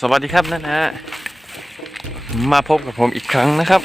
สวัสดีครับนะนะมาพบกับผมอีกครั้งนะครับ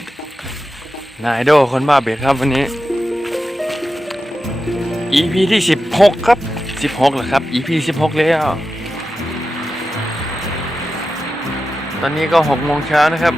นายโดคนบ้าเบ็ดครับวันนี้ EP ที่ 16 ครับ 16แล้วครับ EP 16 แล้ว ตอนนี้ก็6โมงเช้านะครับ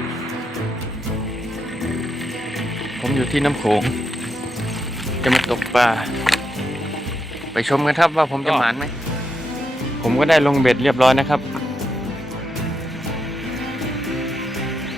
ผมอยู่ที่น้ำโขง จะมาตกปลาไปชมกันครับว่าผมจะหมานไหมผมก็ได้ลงเบ็ดเรียบร้อยนะครับ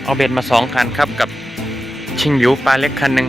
เอาเบ็ดมาสองคันครับกับชิงหลิวปลาเล็กคันหนึ่ง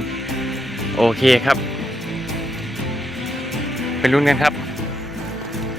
โอเคครับไปลุ้นกันครับ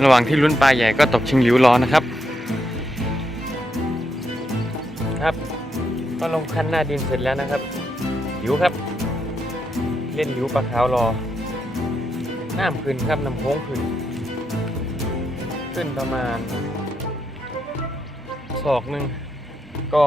ระหว่างที่ลุ้นปลาใหญ่ก็ตกชิงหลิวรอนะครับ ครับ ก็ลงคันหน้าดินเสร็จแล้วนะครับหลิวครับ เล่นหลิวปลาขาวรอน้ำขึ้นครับน้ำโค้งขึ้น ขึ้นประมาณศอกหนึ่งก็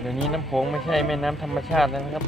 เดี๋ยวนี้น้ำโขงไม่ใช่แม่น้ำธรรมชาติแล้วนะครับ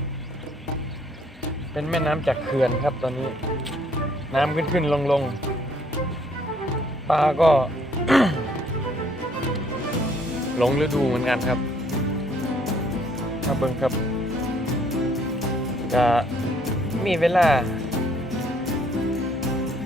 เป็นแม่น้ำจากเขื่อนครับ ตอนนี้ น้ำขึ้นขึ้นลงลงปลาก็หลงฤดูเหมือนกันครับครับเบิ้งครับจะมีเวลา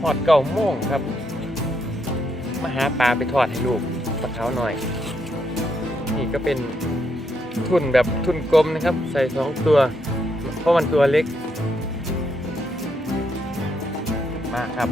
หอดเก่าโมงครับ มาหาปลาไปทอดให้ลูกปลาเขาหน่อย นี่ก็เป็น ทุ่นแบบทุ่นกลมนะครับ ใส่สองตัว เพราะมันตัวเล็ก มาครับ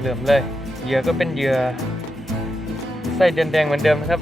เริ่มเลยเหยื่อก็เป็นเหยื่อไส้เดือนแดงเหมือนเดิมนะครับ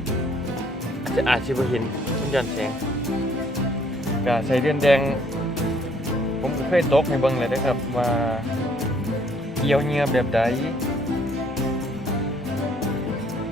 จะอาจจะไม่เห็นมันยันแสงกาใส่เดือนแดง ผมก็เคยตกให้เบิ่งเลยนะครับว่าเกี่ยวเหยื่อแบบใด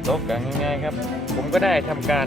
ตกกันง่ายๆครับ ผมก็ได้ทำการ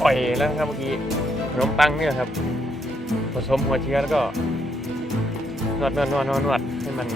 ปล่อยแล้วครับเมื่อกี้ขนมปังเนี่ยครับ ผสมหัวเชื้อแล้วก็นวดนวดนวดนวดนวดให้มัน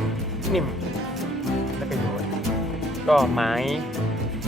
นิ่มแล้วก็อยู่ก็ไม้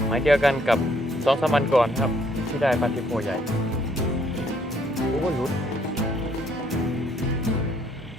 ไม้เดียวกันกับสองสามวันก่อนครับ ที่ได้ปลาทิโพใหญ่โอ้โหหลุด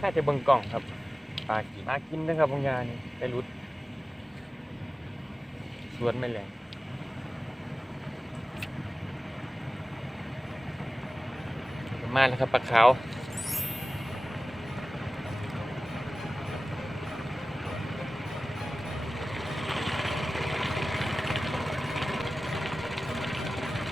ค่าจะเบิ่งกล่องครับปลากินปลากินนะครับบางอยางนี่ได้หลุดสวนไม่แรง มาแล้วครับปลาขาว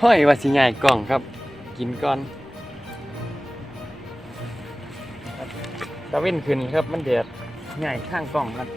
ห้อยว่าสิง่ายกล่องครับ กินก่อนตะเว้นขึ้นครับมันแดดง่ายข้างกล่องครับ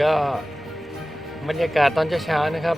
ก็ บรรยากาศตอนเช้าๆนะครับ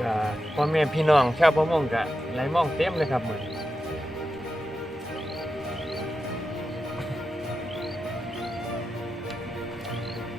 ก็พ่อแม่พี่น้องชาวประมงกะไหลมองเต็มเลยครับเหมือน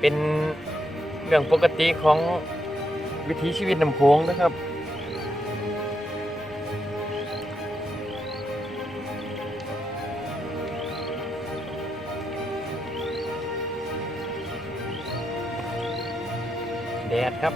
เป็นเรื่องปกติของวิถีชีวิตน้ำโขงนะครับ แดดครับ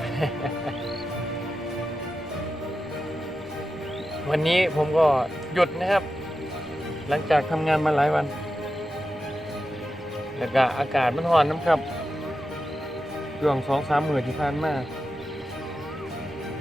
วันนี้ผมก็หยุดนะครับ หลังจากทำงานมาหลายวัน แล้วก็อากาศมันร้อนน้ำครับช่วงสองสามหมื่นที่ผ่านมา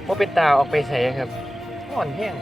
เพราะเป็นตาออกไปใส่ครับร้อนแห้ง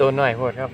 ตัวหน่อยโหดครับ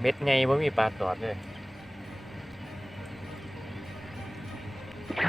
เม็ดไงว่ามีปลาตอดเลย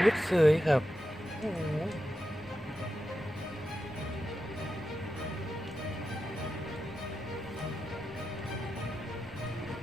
เม็ดเสยครับ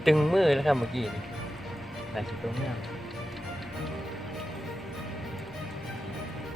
ตึงมือแล้วครับเมื่อกี้หลายจุดตรงนี้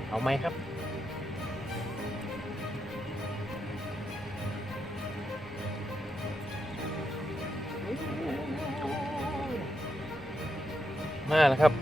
เอาไหมครับ มาแล้วครับ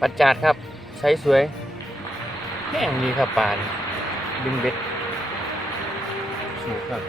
ปัจจาดครับใช้สวยแห้งดีครับปานดึงเบ็ดสูงครับ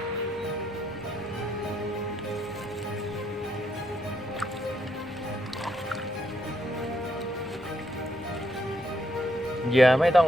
เหยื่อไม่ต้อง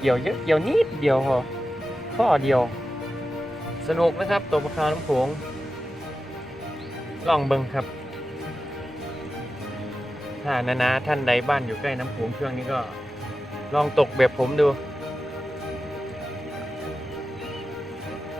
เกี่ยวเยอะเกี่ยวนิดเดียวพอข้อเดียว สนุกนะครับตัวปลาคาร์น้ำโขงลองเบิงครับ ถ้านานาท่านใดบ้านอยู่ใกล้น้ำโขงช่วงนี้ก็ลองตกแบบผมดู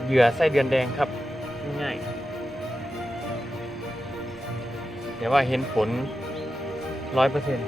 เหยื่อไส้เดือนแดงครับ ง่ายๆแต่ว่าเห็นผลร้อยเปอร์เซ็นต์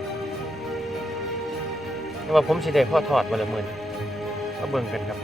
ว่าผมสิได้พ่อทอดวันละหมื่นก็เบิ่งกันครับ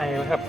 าแล้วครับ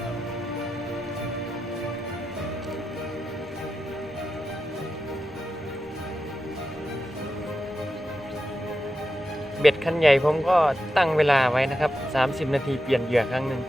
เบ็ดคันใหญ่ผมก็ตั้งเวลาไว้นะครับ 30 นาทีเปลี่ยนเหยื่อครั้งหนึ่ง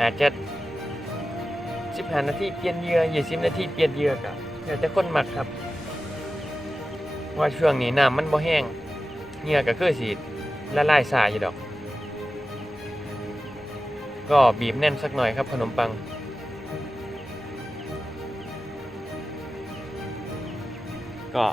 อาจจะ15นาทีเปลี่ยนเหยื่อ20นาทีเปลี่ยนเหยื่อกับเดี๋ยวแต่คนหมักครับ ว่าช่วงนี้น้ำมันบ่แห้งเหยื่อก็คือสีละลายสายอยู่ดอก ก็บีบแน่นสักหน่อยครับขนมปัง ก็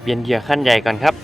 เปลี่ยนเหยื่อขั้นใหญ่ก่อนครับ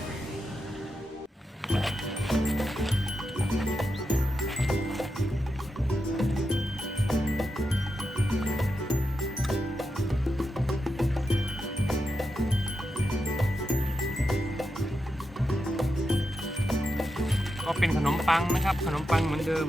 นะครับ ขนมปังเหมือนเดิม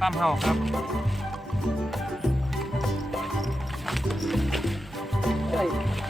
ป้ามเฮาครับ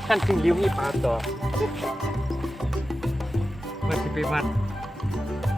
ท่านจึงริ้วมีปลาต่อว่าสิไปวัด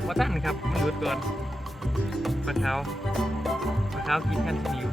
ว่าท่านครับมันหลุดก่อนปลาเท้าปลาเท้ากินท่านนิ้ว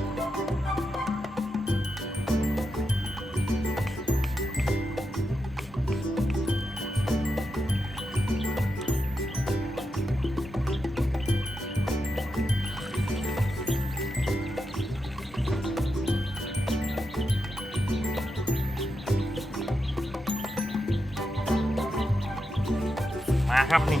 ครับนี่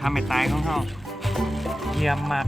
ทำให้ตายของเขาเยี่ยมมาก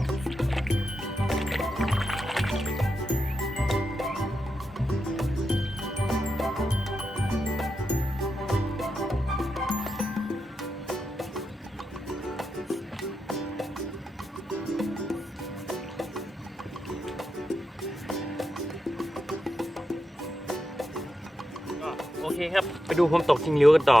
เคครับ ไปดูผมตกชิงริ้วกันต่อ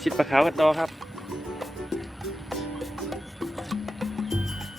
ชิดปลาขาวกันต่อครับ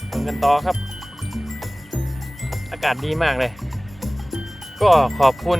ทำกันต่อครับ อากาศดีมากเลย ก็ขอบคุณ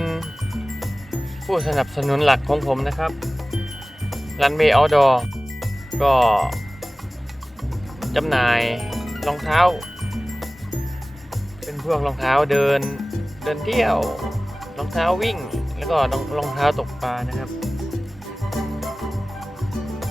ผู้สนับสนุนหลักของผมนะครับรันเ a ย์เอาดอก็จำหน่ายรองเท้า เป็นพวกรองเท้าเดินเดินเที่ยว รองเท้าวิ่งแล้วก็รองรองเท้าตกปลานะครับ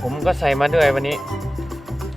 ผมก็ใส่มาด้วยวันนี้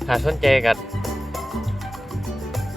หาส้นใจกับ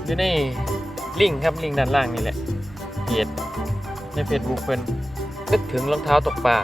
อยู่ในลิงก์ครับลิงก์ด้านล่างนี่แหละเพจใน Facebook เป็นนึกถึงรองเท้าตกปลา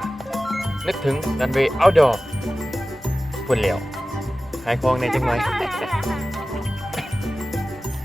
นึกถึงรันเวเอาดอร์ปุ่นเหลวขายของในจังหน่อย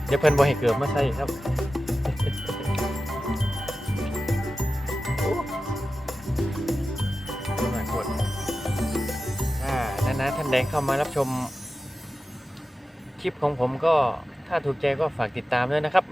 เดี๋ยวเพิ่นบ่ให้เกือบมาใส่ครับ ท่านใดเข้ามารับชมคลิปของผมก็ถ้าถูกใจก็ฝากติดตามด้วยนะครับ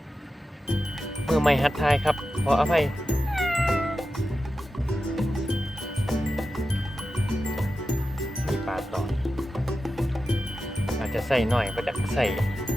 มือใหม่ฮัดทายครับ ขออภัยมีปลาต่ออาจจะใส่หน่อยประจักใส่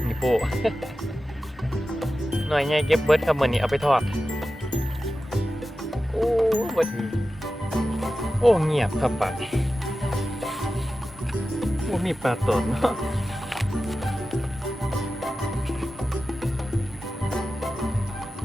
นิโป้หน่อยไงเก็บเบิร์ดครับมือนี้เอาไปทอด โอ้บดีโอ้เงียบครับปัด โอ้มีปลาตอดเนาะ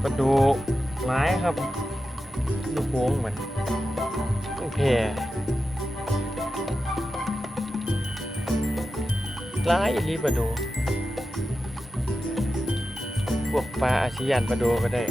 ปลาดูไม้ครับดูโค้งเหมือนต้องแพร้ายอีหลีปลาดูพวกปลาอาชิยันปลาดูก็ได้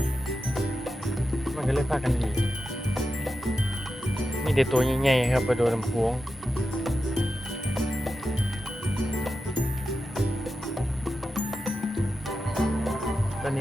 มันก็เลยพากันหนีมีแต่ตัวใหญ่ๆครับปลาโดน้ำพวง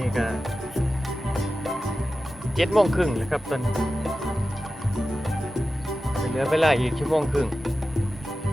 นี้ก็เจ็ดโมงครึ่งแล้วครับตอนนี้เหลือเวลาอีกชั่วโมงครึ่ง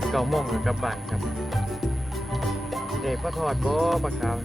เก้าโมงกลับบ้านครับ เด็กพ่อทอดบ่ปลาขาว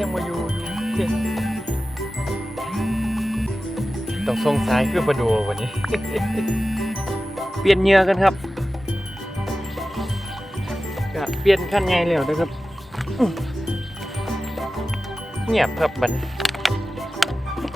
ยังมาอยู่อยู่เจ็ดต้องส่งสายเพื่อประดูวันนี้ เปลี่ยนเหงื่อกันครับ ปลี่ยนขั้นใหญ่แล้วนะครับเงียบครับบัน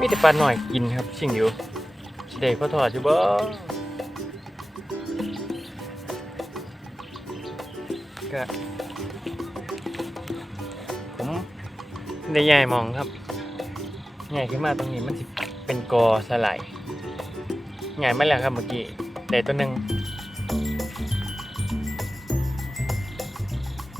มีแต่ปลาหน่อยกินครับ ชิงอยู่สิได้พ่อทอดอยู่บ่ก็ผมได้ใหญ่มองครับใหญ่ขึ้นมาตรงนี้มันสิเป็นกอสไลด์ใหญ่มาแล้วครับเมื่อกี้ได้ตัวหนึ่ง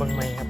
เบิ่งใหม่ครับ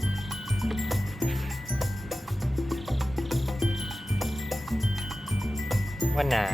ว่าหนา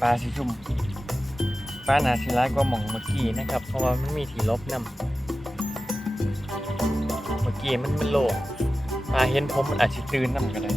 ปลาสีชุ่มปลาหนาสีร้ายกว่าหม่องเมื่อกี้นะครับ เพราะว่ามันมีที่ลบนำเมื่อกี้มันมันโล่งปลาเห็นผมมันอาจจะตื่นนำก็ได้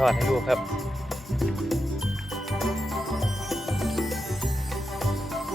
ทอดให้ดูครับ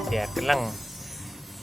แดดกำลัง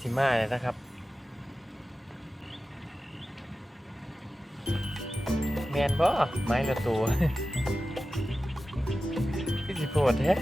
สิมาเลยนะครับ แมนบ่ไม้ละตัวพี่สิโพดแท้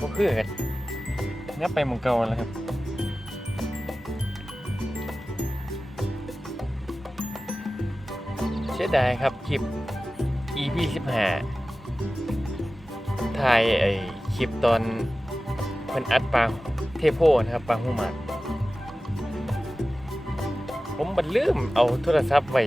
ก็คือกันงับไปมองเก่าแล้วครับ สียดายครับคลิป EP 15ถ่ายไอ้คลิปตอนเพิ่นอัดปลาเทโพนะครับปลาหูหมัด ผมบัดลืมเอาโทรศัพท์ไว้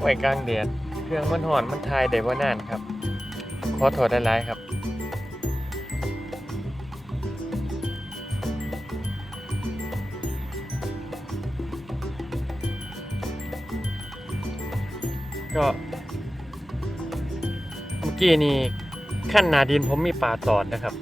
ไว้กลางแดดเครื่องมันห่อนมันถ่ายได้บ่นานครับ ขอโทษได้หลายๆครับ กี้นี่ขั้นนาดินผมมีปลาตอดนะครับ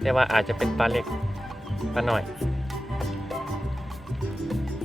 แต่ว่าอาจจะเป็นปลาเล็กปลาหน่อย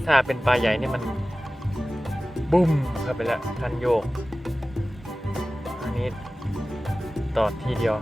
ถ้าเป็นปลาใหญ่นี่มันบุ้มเข้าไปแล้วทันโยก อันนี้ตอดทีเดียว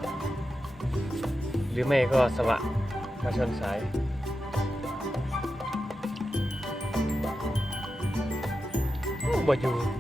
หรือไม่ก็สวะมาชนสายบ่อยู่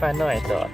ปลาหน่อยตอด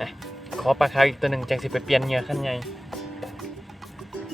อะขอปลาขาวอีกตัวหนึ่งจังสิไปเปลี่ยนเหงื่อขั้นใหญ่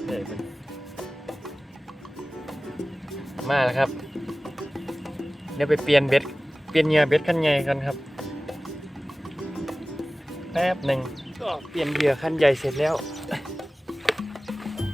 เดี๋ยวมันมาแล้วครับ เดี๋ยวไปเปลี่ยนเบ็ด เปลี่ยนเหงื่อเบ็ดขั้นใหญ่กันครับ แป๊บหนึ่งก็เปลี่ยนเหยื่อขั้นใหญ่เสร็จแล้ว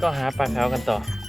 ก็หาปลาขาวกันต่ออ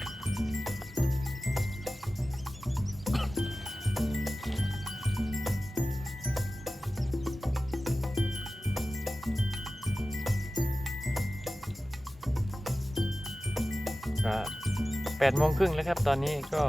แปดโมงครึ่งแล้วครับ ตอนนี้ก็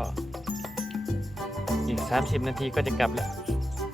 อีก 30 นาทีก็จะกลับแล้ว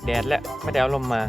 แดดแล้วไม่ได้เอาลมมา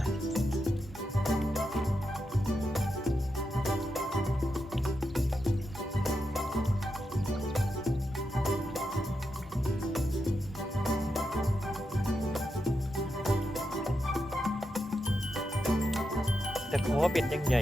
แต่ขอเบ็ดยังใหญ่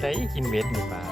มันโตทำไรกินเบ็ดนี่ปลา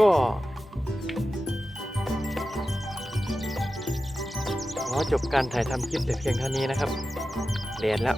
ก็ขอจบการถ่ายทำคลิปแต่เพียงเท่านี้นะครับแดดแล้ว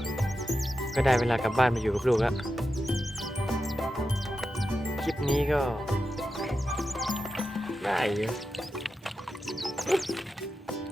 ก็ได้เวลากลับบ้านมาอยู่กับลูกแล้ว คลิปนี้ก็ ได้อยู่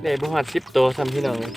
ได้บุหัดสิบตัวซ้ำพี่น้องเลย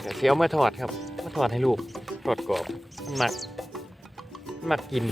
เดี๋ยวเสียวมาถอดครับ มาถอดให้ลูกถอดกรอบมันหมัก หมักกิน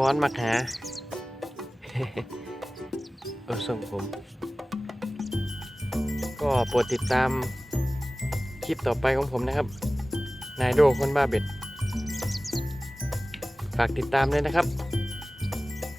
ค้อนมักหาเออส่งผม ก็โปรดติดตามคลิปต่อไปของผมนะครับ นายโดคนบ้าเบ็ด ฝากติดตามด้วยนะครับ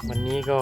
วันนี้ก็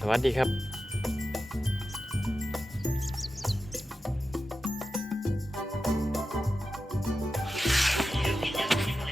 สวัสดีครับ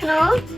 หนู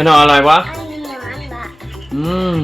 จะนอนอะไรวะ อันนี้มันบะอืม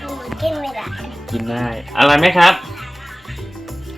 หนูกินไม่ได้กินได้ อะไรไหมครับ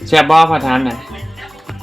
แซ่บบอพอทานหน่อย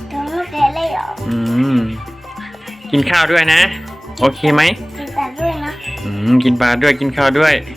หนูไม่เคยเลยหรออืม กินข้าวด้วยนะ โอเคไหมกินแต่ด้วยนะ อืม กินปลาด้วยกินข้าวด้วยก